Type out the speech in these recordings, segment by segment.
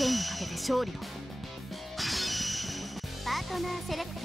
剣をかけて勝利を。パートナーセレクト。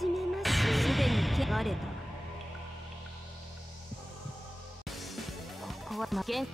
始めましすでに我だここは負け。ん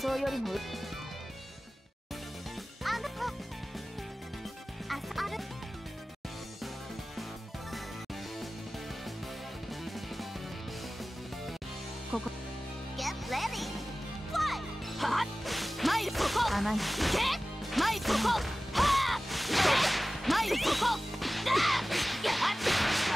想よりも。あのあさあるここ。Get ready! はっマイルこ。甘い。けマイルこ。はっマイルこ。だっ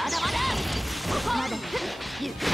まだまだ。ここ。まだ。行くぞ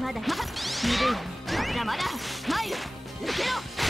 まだ。まだ。いわねまだまだマイル受けろ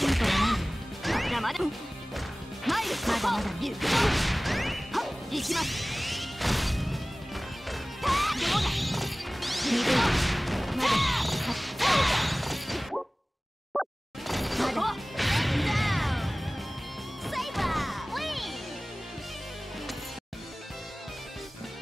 う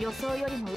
予想よりも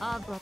あば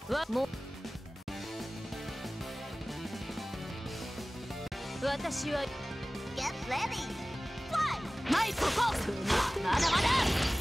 は。Get まだまだ。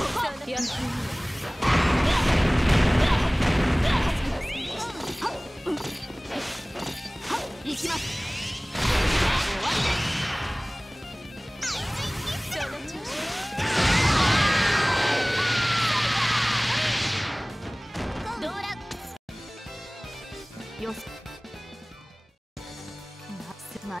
ま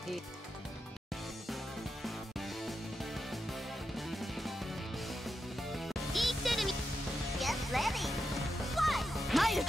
マイルズ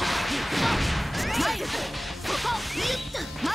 マイルこマイ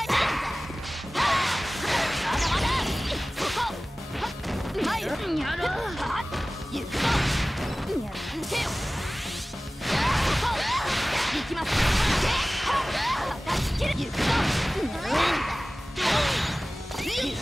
マイル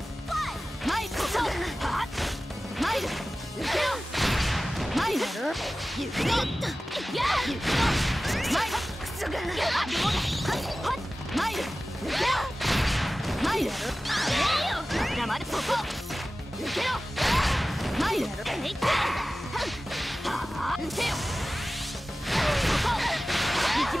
我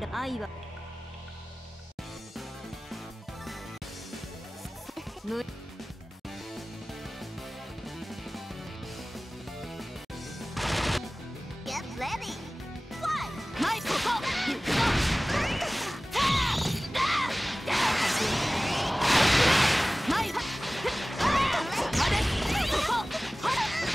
ら愛は無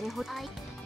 金ほたい。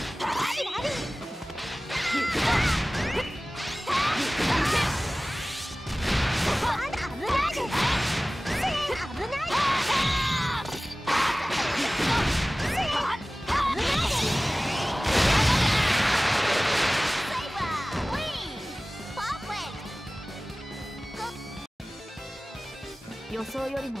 予想よりも。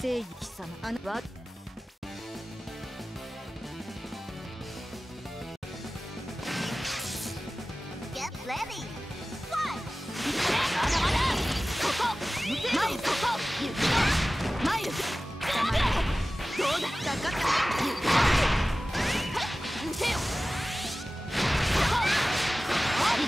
正義貴様。あなたは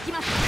きます。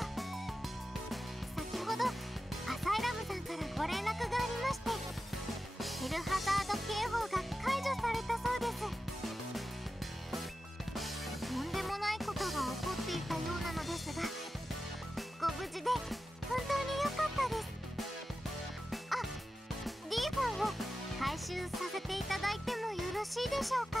習させていただいてもよろしいでしょうか？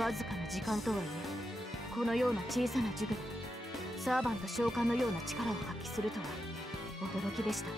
わずかな時間とはいえこのような小さな塾でサーバント召喚のような力を発揮するとは驚きでした。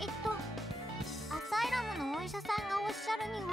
えっとアサイラムのお医者さんがおっしゃるには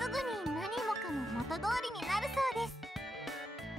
すぐに何もかも元通りになるそうです。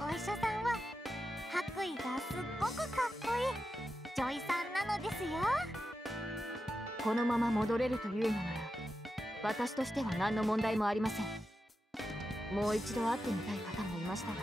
お医者さんは白衣がすっごくかっこいい女医さんなのですよ。このまま戻れるというのなら私としては何の問題もありませんもう一度会ってみたい方もいましたが。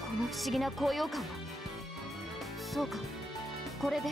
この不思議な高揚感は。そうか。これで。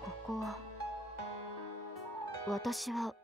ここは。私は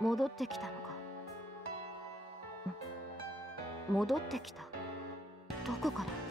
戻ってきたのか。戻ってきた？どこから？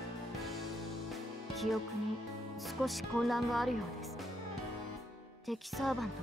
記憶に少し混乱があるようです。敵サーバンと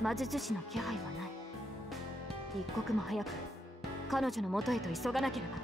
魔術師の気配はない。一刻も早く彼女の元へと急がなければ。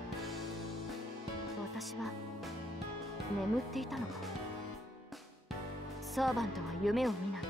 私は眠っていたのか。サーバントは夢を見ない。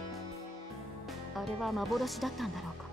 あれは幻だったんだろうか。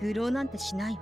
愚弄なんてしないわ。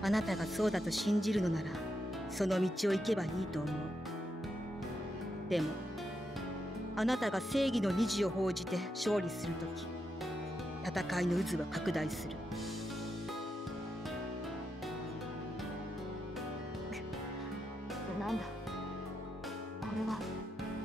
あなたがそうだと信じるのならその道を行けばいいと思う。でもあなたが正義の虹を報じて勝利するとき戦いの渦は拡大する。なんだ？これは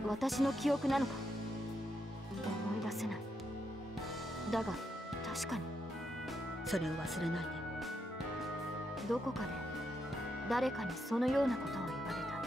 私の記憶なのか？思い出せない。だが確かに。それを忘れないで。どこかで誰かにそのようなことを言われた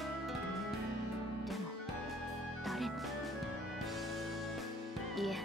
でも誰に？いえ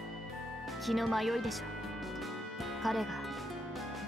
気の迷いでしょう。彼が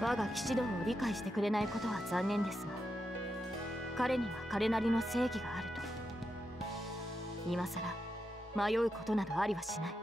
我が騎士道を理解してくれないことは残念ですが彼には彼なりの正義があると。今さら迷うことなどありはしない。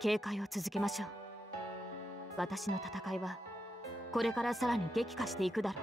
警戒を続けましょう。私の戦いはこれからさらに激化していくだろう。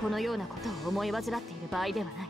このようなことを思い患っている場合ではない。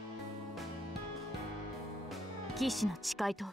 騎士の誓いと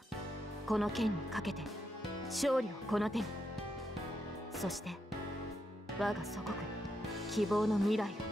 この剣にかけて勝利をこの手に。そして我が祖国に希望の未来を。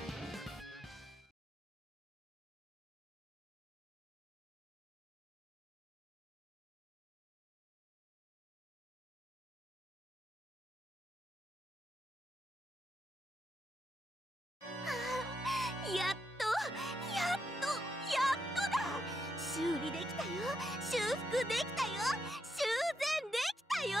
修復できたよ。修繕できたよ。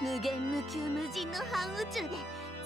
無限無窮無尽の半宇宙で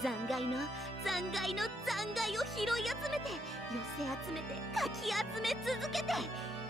残骸の残骸の残骸を拾い集めて寄せ集めてかき集め続けて。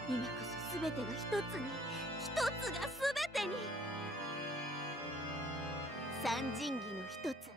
今こそ全てが一つに。一つが全てに。三神器の一つ。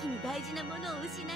時に大事なものを失い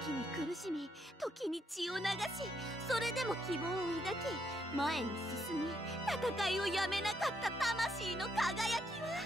時に苦しみ時に血を流しそれでも希望を抱き前に進み戦いをやめなかった魂の輝きは。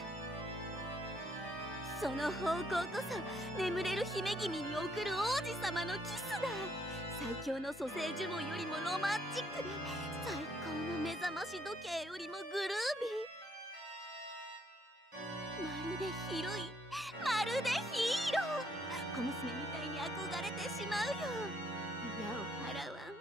その方向こそ眠れる姫君に送る王子様のキスだ。最強の蘇生呪文よりもロマンチックで最高の目覚まし時計よりもグルーミー。まるでヒロインまるでヒーロー。小娘みたいに憧れてしまうよ。矢を払わん。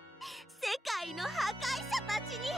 世界の破壊者たちに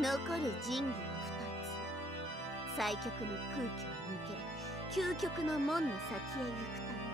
残る神器は2つ最極の空虚を抜け究極の門の先へ行くため。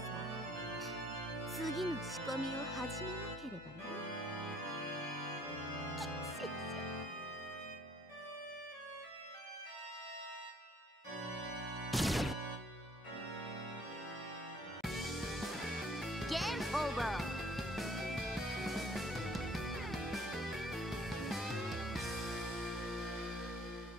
さあ次の仕込みを始めなければ